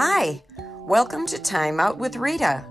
Hi, welcome to Time Out with Rita.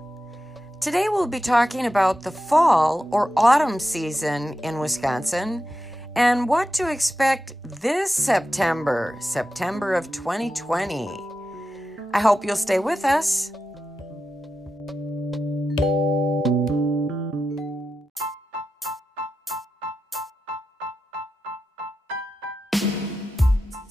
Today we'll be talking about the fall or autumn season in Wisconsin and what to expect this September, September of 2020. I hope you'll stay with us.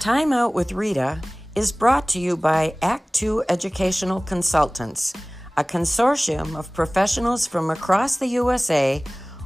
Time Out with Rita is brought to you by Act Two Educational Consultants, a consortium of professionals from across the USA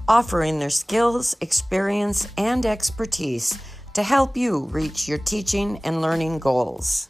offering their skills, experience, and expertise to help you reach your teaching and learning goals.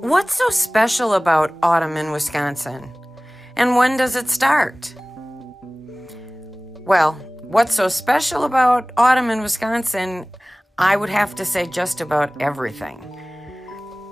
What's so special about autumn in Wisconsin? And when does it start? Well, what's so special about autumn in Wisconsin? I would have to say just about everything.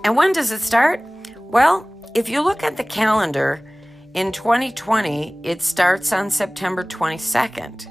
And when does it start? Well, if you look at the calendar, in 2020, it starts on September 22nd.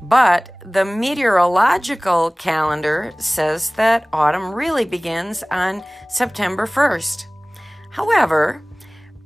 But the meteorological calendar says that autumn really begins on September 1st. However,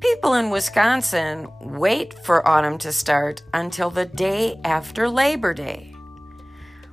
People in Wisconsin wait for autumn to start until the day after Labor Day.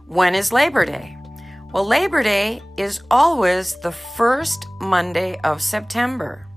When is Labor Day? Well, Labor Day is always the first Monday of September.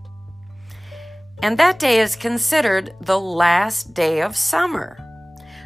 And that day is considered the last day of summer.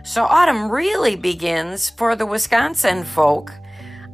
So autumn really begins for the Wisconsin folk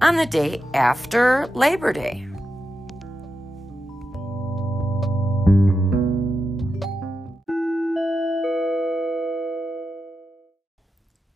on the day after Labor Day.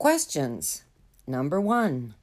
Questions. Number one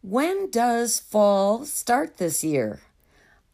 When does fall start this year,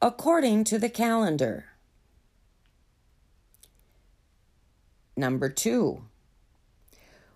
according to the calendar? Number two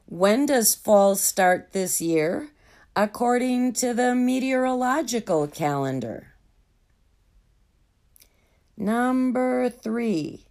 When does fall start this year, according to the meteorological calendar? Number three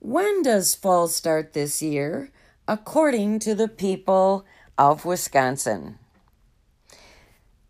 When does fall start this year? according to the people of Wisconsin.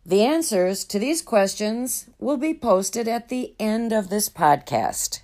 The answers to these questions will be posted at the end of this podcast.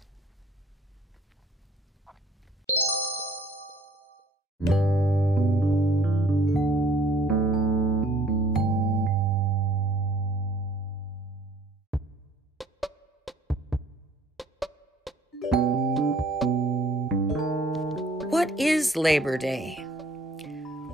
What is Labor Day?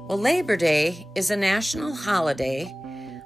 Well, Labor Day is a national holiday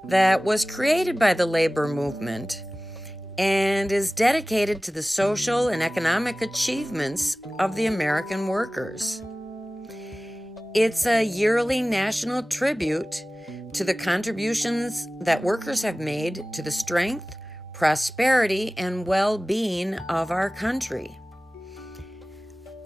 that was created by the labor movement and is dedicated to the social and economic achievements of the American workers. It's a yearly national tribute to the contributions that workers have made to the strength, prosperity, and well being of our country.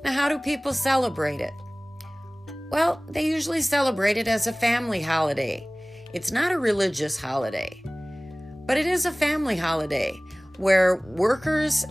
Now, how do people celebrate it? Well, they usually celebrate it as a family holiday. It's not a religious holiday, but it is a family holiday where workers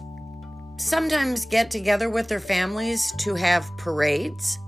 sometimes get together with their families to have parades.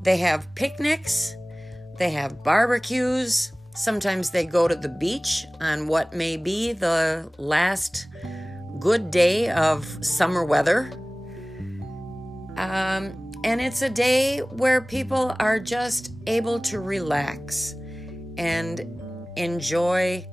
They have picnics, they have barbecues. Sometimes they go to the beach on what may be the last good day of summer weather. Um, and it's a day where people are just able to relax and enjoy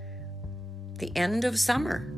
the end of summer.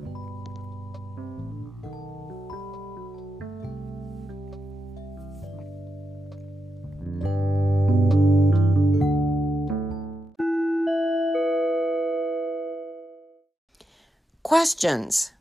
Questions.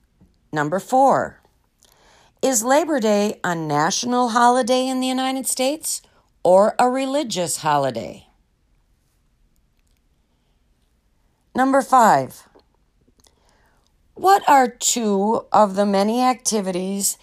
Number four. Is Labor Day a national holiday in the United States or a religious holiday? Number five. What are two of the many activities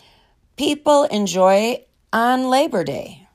people enjoy on Labor Day?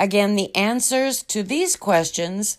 Again, the answers to these questions,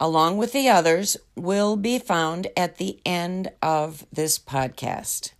along with the others, will be found at the end of this podcast.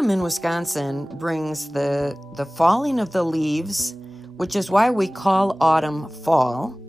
Autumn in Wisconsin brings the, the falling of the leaves, which is why we call autumn fall,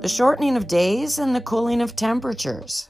the shortening of days, and the cooling of temperatures.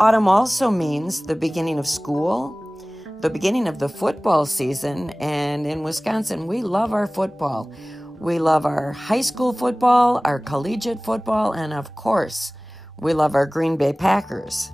Autumn also means the beginning of school, the beginning of the football season, and in Wisconsin, we love our football. We love our high school football, our collegiate football, and of course, we love our Green Bay Packers.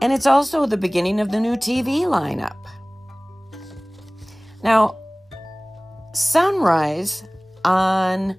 And it's also the beginning of the new TV lineup. Now, sunrise on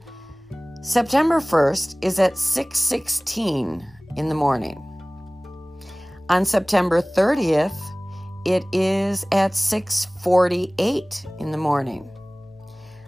September 1st is at 6:16 in the morning. On September 30th, it is at 6:48 in the morning.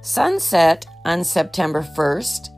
Sunset on September 1st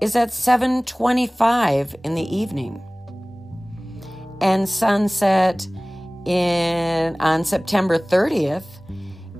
is at 7:25 in the evening and sunset in on September 30th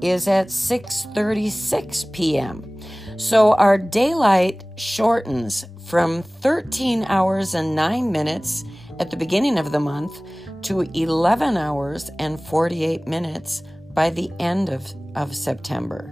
is at 6:36 p.m. So our daylight shortens from 13 hours and 9 minutes at the beginning of the month to 11 hours and 48 minutes by the end of, of September.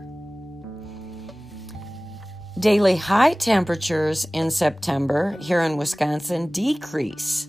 Daily high temperatures in September here in Wisconsin decrease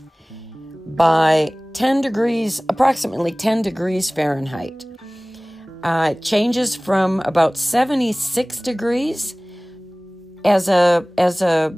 by 10 degrees, approximately 10 degrees Fahrenheit. Uh, it changes from about 76 degrees as a as a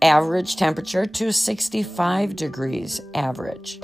average temperature to 65 degrees average.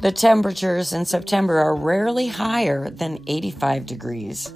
The temperatures in September are rarely higher than 85 degrees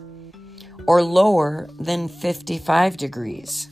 or lower than 55 degrees.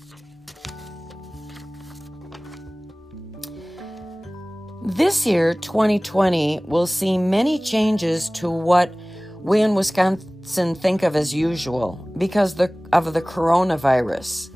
This year, 2020, will see many changes to what we in Wisconsin think of as usual because of the coronavirus.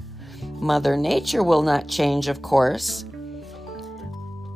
Mother Nature will not change, of course,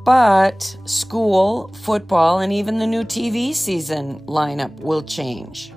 but school, football, and even the new TV season lineup will change.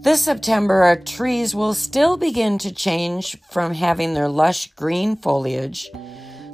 This September, our trees will still begin to change from having their lush green foliage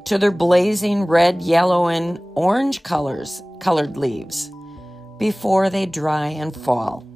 to their blazing red, yellow, and orange colors, colored leaves before they dry and fall.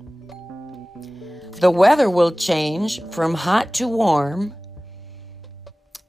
The weather will change from hot to warm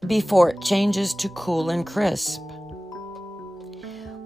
before it changes to cool and crisp.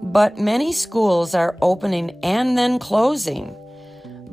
But many schools are opening and then closing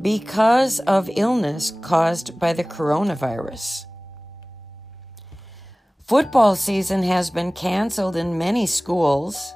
because of illness caused by the coronavirus. Football season has been canceled in many schools,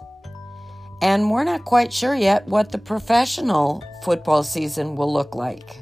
and we're not quite sure yet what the professional football season will look like.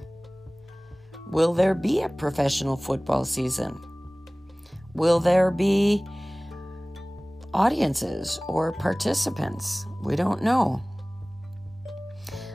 Will there be a professional football season? Will there be audiences or participants? We don't know.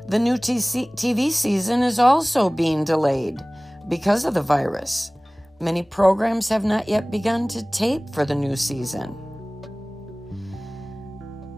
The new TV season is also being delayed because of the virus. Many programs have not yet begun to tape for the new season.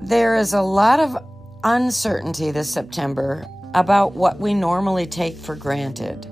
There is a lot of uncertainty this September about what we normally take for granted.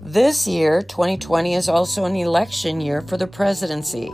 This year, 2020, is also an election year for the presidency.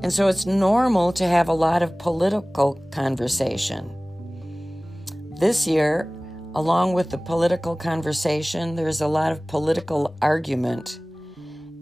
And so it's normal to have a lot of political conversation. This year, along with the political conversation, there's a lot of political argument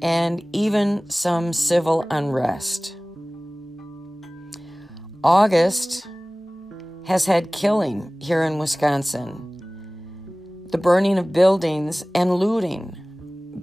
and even some civil unrest. August has had killing here in Wisconsin, the burning of buildings and looting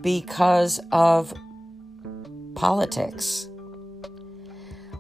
because of politics.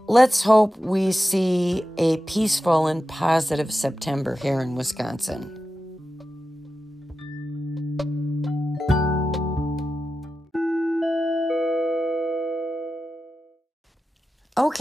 Let's hope we see a peaceful and positive September here in Wisconsin.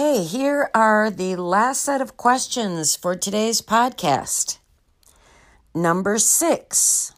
Okay, here are the last set of questions for today's podcast. Number six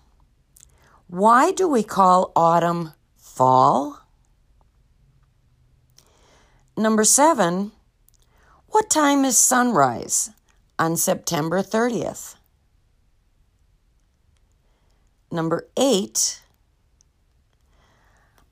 Why do we call autumn fall? Number seven What time is sunrise on September 30th? Number eight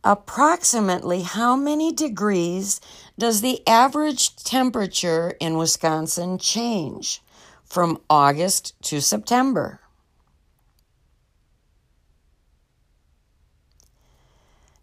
approximately how many degrees does the average temperature in Wisconsin change from August to September?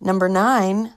Number nine,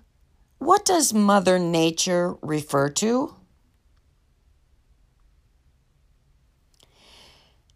what does Mother Nature refer to?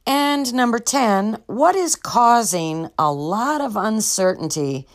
And number 10, what is causing a lot of uncertainty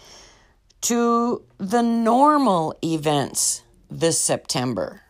to the normal events this September?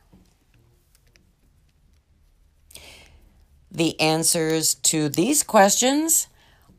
The answers to these questions,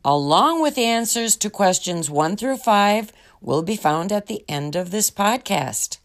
along with the answers to questions 1 through 5, will be found at the end of this podcast.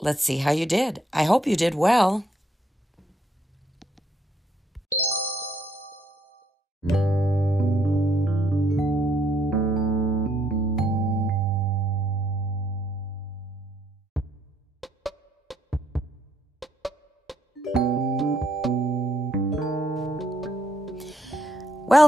Let's see how you did. I hope you did well.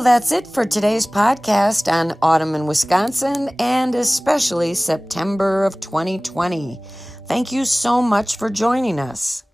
That's it for today's podcast on autumn in Wisconsin and especially September of 2020. Thank you so much for joining us.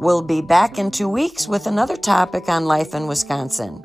We'll be back in two weeks with another topic on life in Wisconsin.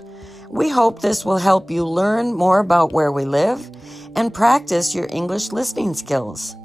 We hope this will help you learn more about where we live and practice your English listening skills.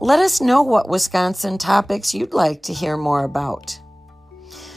Let us know what Wisconsin topics you'd like to hear more about.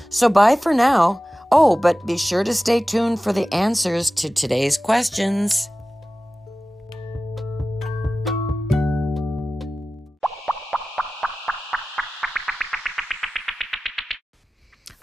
So, bye for now. Oh, but be sure to stay tuned for the answers to today's questions.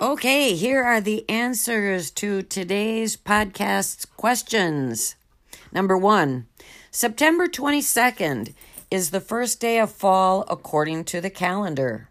Okay, here are the answers to today's podcast's questions. Number one, September 22nd is the first day of fall according to the calendar.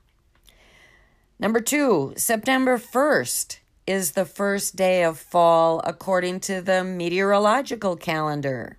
Number two, September 1st is the first day of fall according to the meteorological calendar.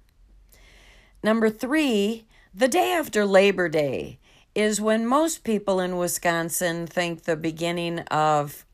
Number three, the day after Labor Day is when most people in Wisconsin think the beginning of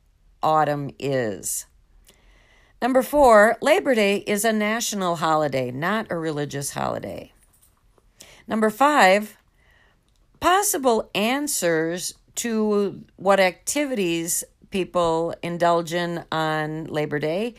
autumn is. Number four, Labor Day is a national holiday, not a religious holiday. Number five, possible answers to what activities people indulge in on Labor Day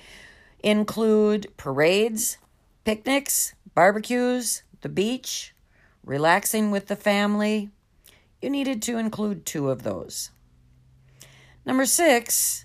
include parades, picnics, barbecues, the beach, relaxing with the family. You needed to include two of those. Number six,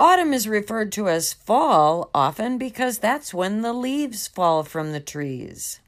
autumn is referred to as fall often because that's when the leaves fall from the trees.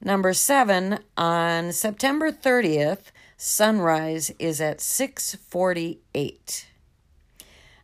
Number seven, on September 30th, Sunrise is at 648.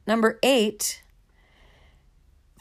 Number 8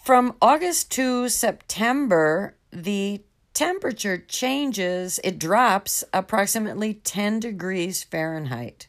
from August to September the temperature changes, it drops approximately 10 degrees Fahrenheit.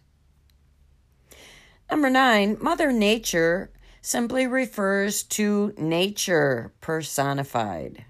Number 9, Mother Nature simply refers to nature personified.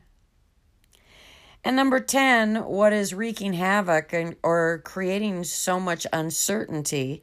And number 10, what is wreaking havoc and, or creating so much uncertainty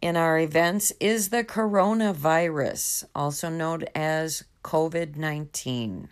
in our events is the coronavirus, also known as COVID 19.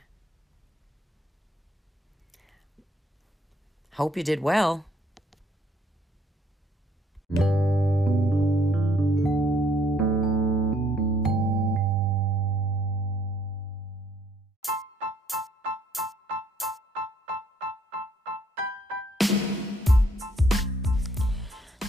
Hope you did well.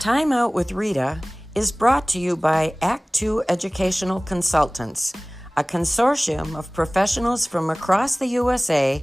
Time Out with Rita is brought to you by Act Two Educational Consultants, a consortium of professionals from across the USA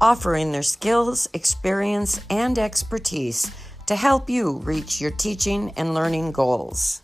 offering their skills, experience, and expertise to help you reach your teaching and learning goals.